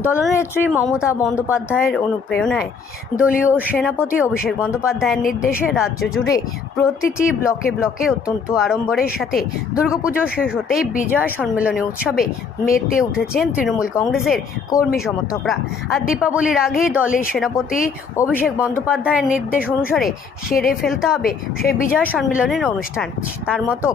দলনেত্রী মমতা বন্দ্যোপাধ্যায়ের অনুপ্রেরণায় দলীয় সেনাপতি অভিষেক বন্দ্যোপাধ্যায়ের নির্দেশে রাজ্য জুড়ে প্রতিটি ব্লকে ব্লকে অত্যন্ত আড়ম্বরের সাথে দুর্গাপুজো শেষ হতেই বিজয় সম্মেলনী উৎসবে মেতে উঠেছেন তৃণমূল কংগ্রেসের কর্মী সমর্থকরা। আর দীপাবলির আগেই দলের সেনাপতি অভিষেক বন্দ্যোপাধ্যায়ের নির্দেশ অনুসারে সেরে ফেলতে হবে সেই বিজয় সম্মেলনের অনুষ্ঠান। তার মতো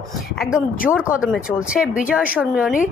একদম জোর কদমে চলছে বিজয় সম্মেলনী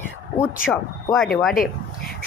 উৎসব, ওয়ার্ডে ওয়ার্ডে।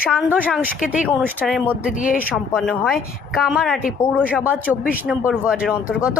সান্ধ্য সাংস্কৃতিক অনুষ্ঠানের মধ্যে দিয়ে সম্পন্ন হয় কামারহাটি পৌরসভা চব্বিশ নম্বর ওয়ার্ডের অন্তর্গত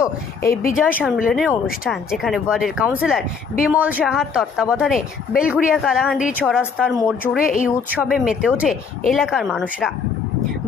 এই বিজয় সম্মেলনের অনুষ্ঠান, যেখানে ওয়ার্ডের কাউন্সিলর বিমল সাহার তত্ত্বাবধানে বেলঘুরিয়া কালাহান্ডি ছরাস্তার মোড় জুড়ে এই উৎসবে মেতে ওঠে এলাকার মানুষরা।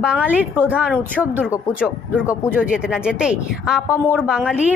বাঙালির প্রধান উৎসব দুর্গাপুজো। দুর্গাপুজো যেতে না যেতেই আপামোর বাঙালি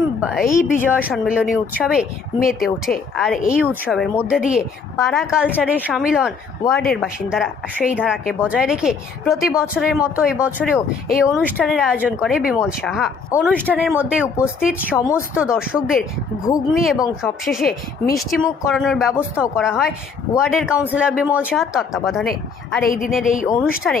এই বিজয় সম্মেলনী উৎসবে মেতে ওঠে। আর এই উৎসবের মধ্যে দিয়ে পাড়া কালচারে সামিল হন ওয়ার্ডের বাসিন্দারা। সেই ধারাকে বজায় রেখে প্রতি বছরের মতো এই বছরেও এই অনুষ্ঠানের আয়োজন করে বিমল সাহা। অনুষ্ঠানের মধ্যে উপস্থিত সমস্ত দর্শকদের ঘুগনি এবং সবশেষে মিষ্টিমুখ করানোর ব্যবস্থাও করা হয় ওয়ার্ডের কাউন্সিলর বিমল সাহার তত্ত্বাবধানে। আর এই দিনের এই অনুষ্ঠানে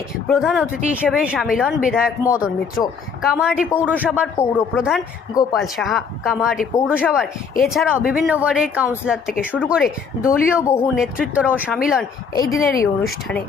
প্রধান অতিথি হিসেবে সামিল হন বিধায়ক মদন মিত্র। কামাহাটি পৌরসভার পৌর প্রধান গোপাল সাহা। কামাহাটি পৌরসভার এছাড়াও বিভিন্ন ওয়ার্ডের কাউন্সিলর থেকে শুরু করে দলীয় বহু নেতৃত্বরাও সামিল হন এই দিনের এই অনুষ্ঠানে।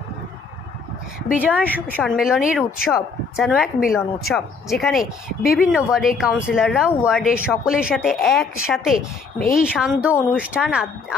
বিজয় সম্মেলনের উৎসব যেন এক মিলন উৎসব, যেখানে বিভিন্ন ওয়ার্ডের কাউন্সিলররা ওয়ার্ডের সকলের সাথে একসাথে এই শান্ত অনুষ্ঠান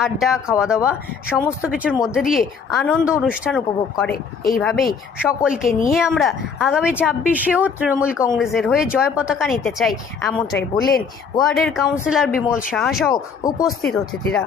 আড্ডা খাওয়া দাওয়া সমস্ত কিছুর মধ্যে দিয়ে আনন্দ অনুষ্ঠান উপভোগ করে। এইভাবেই সকলকে নিয়ে আমরা আগামী ছাব্বিশেও তৃণমূল কংগ্রেসের হয়ে জয় পতাকা নিতে চাই, এমনটাই বললেন ওয়ার্ডের কাউন্সিলর বিমল সাহা সহ উপস্থিত অতিথিরা।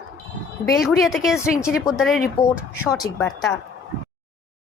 বেলঘুরিয়া থেকে শৃঙ্খেরি পোদ্দারের রিপোর্ট সঠিক বার্তা।